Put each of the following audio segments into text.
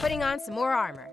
putting on some more armor.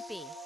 Creepy.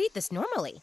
Eat this normally.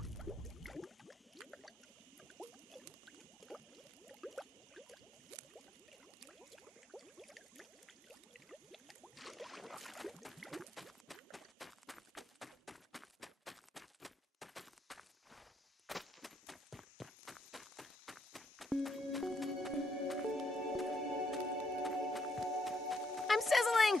Sizzling!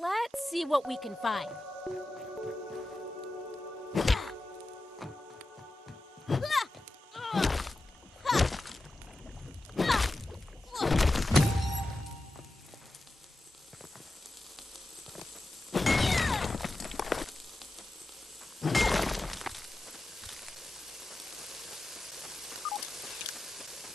Let's see what we can find.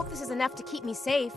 Hope this is enough to keep me safe.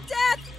Death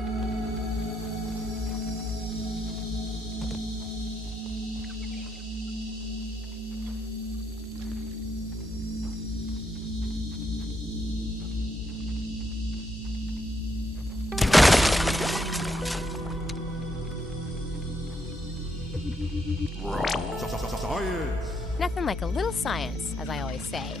like a little science, as I always say.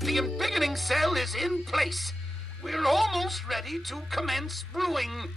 The embiggening cell is in place. We're almost ready to commence brewing.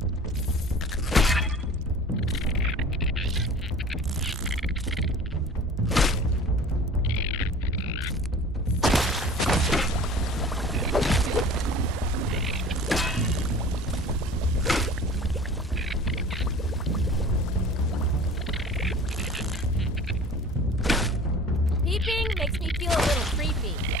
Makes me feel a little creepy.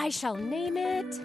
I shall name it.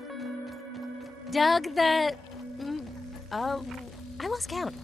Doug the. mm, Oh, I lost count.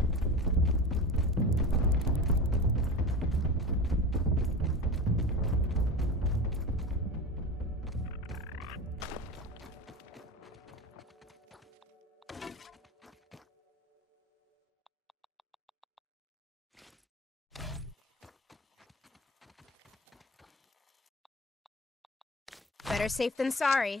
Better safe than sorry.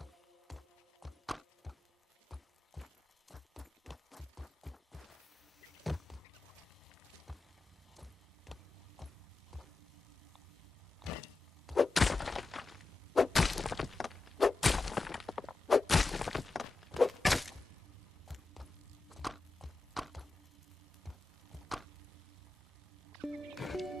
Good.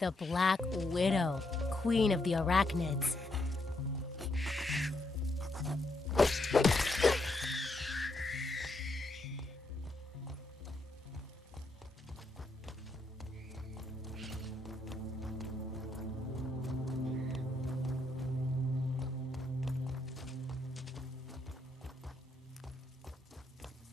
The Black Widow, Queen of the Arachnids.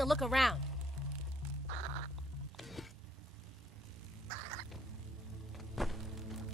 A look around.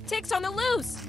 Ticks on the loose!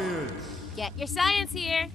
Science! Get your science here.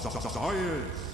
サイエンス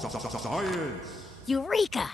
Science! Eureka!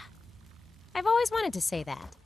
I've always wanted to say that.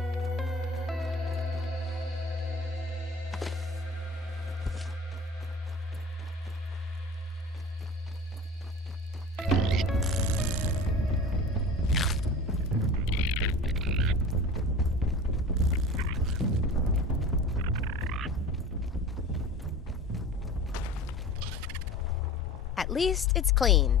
Least it's clean.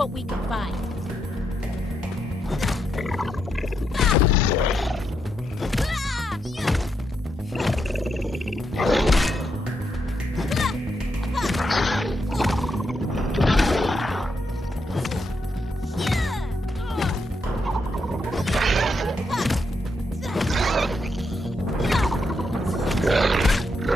What we can find.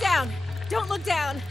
Down! Don't look down!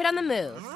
Aphid on the move.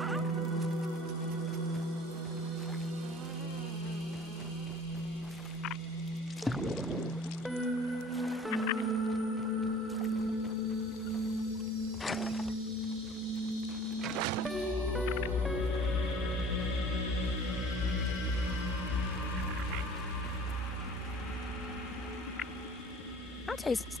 Dante's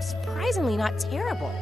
surprisingly not terrible.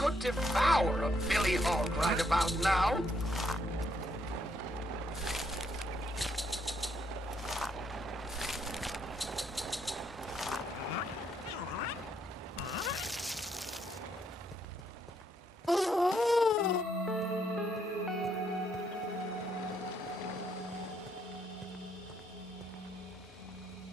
Could devour a billy hog right about now.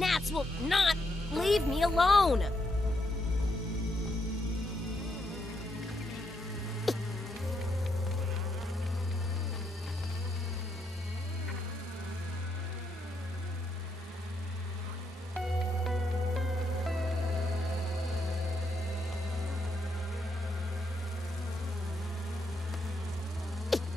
Gnats will not leave me alone.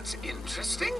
That's interesting.